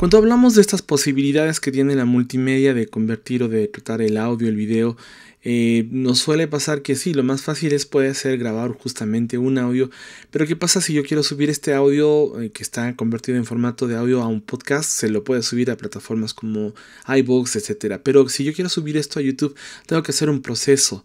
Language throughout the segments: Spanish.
Cuando hablamos de estas posibilidades que tiene la multimedia de convertir o de tratar el audio, el video, eh, nos suele pasar que sí, lo más fácil es puede ser grabar justamente un audio, pero ¿qué pasa si yo quiero subir este audio eh, que está convertido en formato de audio a un podcast? Se lo puede subir a plataformas como iVoox, etc. Pero si yo quiero subir esto a YouTube, tengo que hacer un proceso.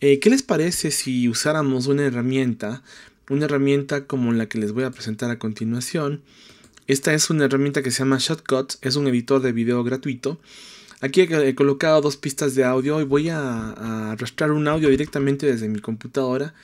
Eh, ¿Qué les parece si usáramos una herramienta? Una herramienta como la que les voy a presentar a continuación. Esta es una herramienta que se llama Shotcut, es un editor de video gratuito Aquí he colocado dos pistas de audio y voy a, arrastrar un audio directamente desde mi computadora.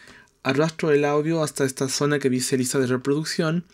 Arrastro el audio hasta esta zona que dice lista de reproducción.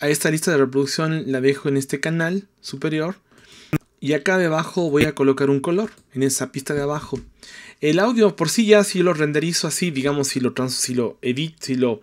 A esta lista de reproducción la dejo en este canal superior. Y acá debajo voy a colocar un color en esa pista de abajo. El audio por sí ya si lo renderizo así, digamos si lo, trans, si lo edit, si lo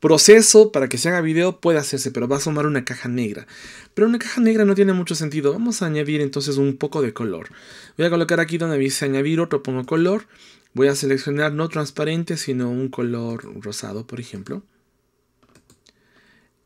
proceso para que se haga video puede hacerse, pero va a sumar una caja negra. Pero una caja negra no tiene mucho sentido. Vamos a añadir entonces un poco de color. Voy a colocar aquí donde dice añadir otro, pongo color. Voy a seleccionar no transparente, sino un color rosado, por ejemplo.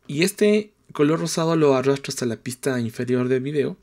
Y este color rosado lo arrastro hasta la pista inferior del video.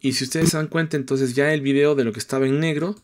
Y si ustedes se dan cuenta, entonces ya el video de lo que estaba en negro,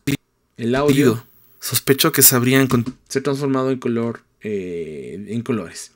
el audio, sospecho que se habrían se transformado en color eh, en colores.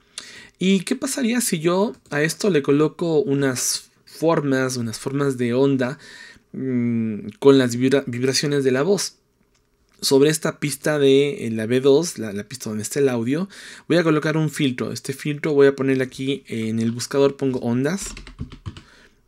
¿Y qué pasaría si yo a esto le coloco unas formas, unas formas de onda mm, con las vibraciones de la voz? Sobre esta pista de eh, la B2, la, pista donde está el audio, voy a colocar un filtro. Este filtro voy a ponerle aquí en el buscador, pongo ondas.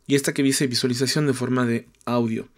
Y esta que dice visualización de forma de audio.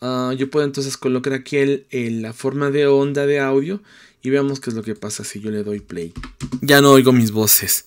Ah, yo puedo entonces colocar aquí el, la forma de onda de audio y veamos qué es lo que pasa si yo le doy play. Ya no oigo mis voces.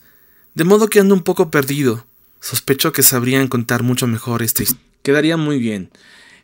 De modo que ando un poco perdido. Sospecho que sabrían contar mucho mejor esta historia. Quedaría muy bien.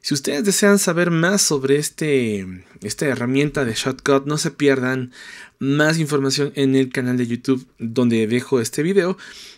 Si ustedes desean saber más sobre este, esta herramienta de Shotcut, no se pierdan más información en el canal de YouTube donde dejo este video.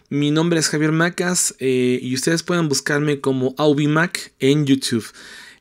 Mi nombre es Javier Macas eh, y ustedes pueden buscarme como Aubimac en YouTube.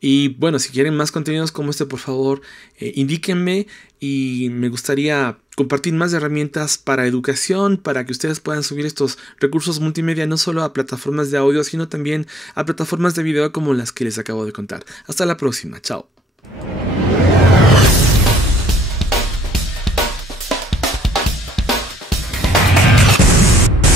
Y bueno, si quieren más contenidos como este, por favor, eh, indíquenme y me gustaría compartir más herramientas para educación, para que ustedes puedan subir estos recursos multimedia no solo a plataformas de audio, sino también a plataformas de video como las que les acabo de contar. Hasta la próxima, chao.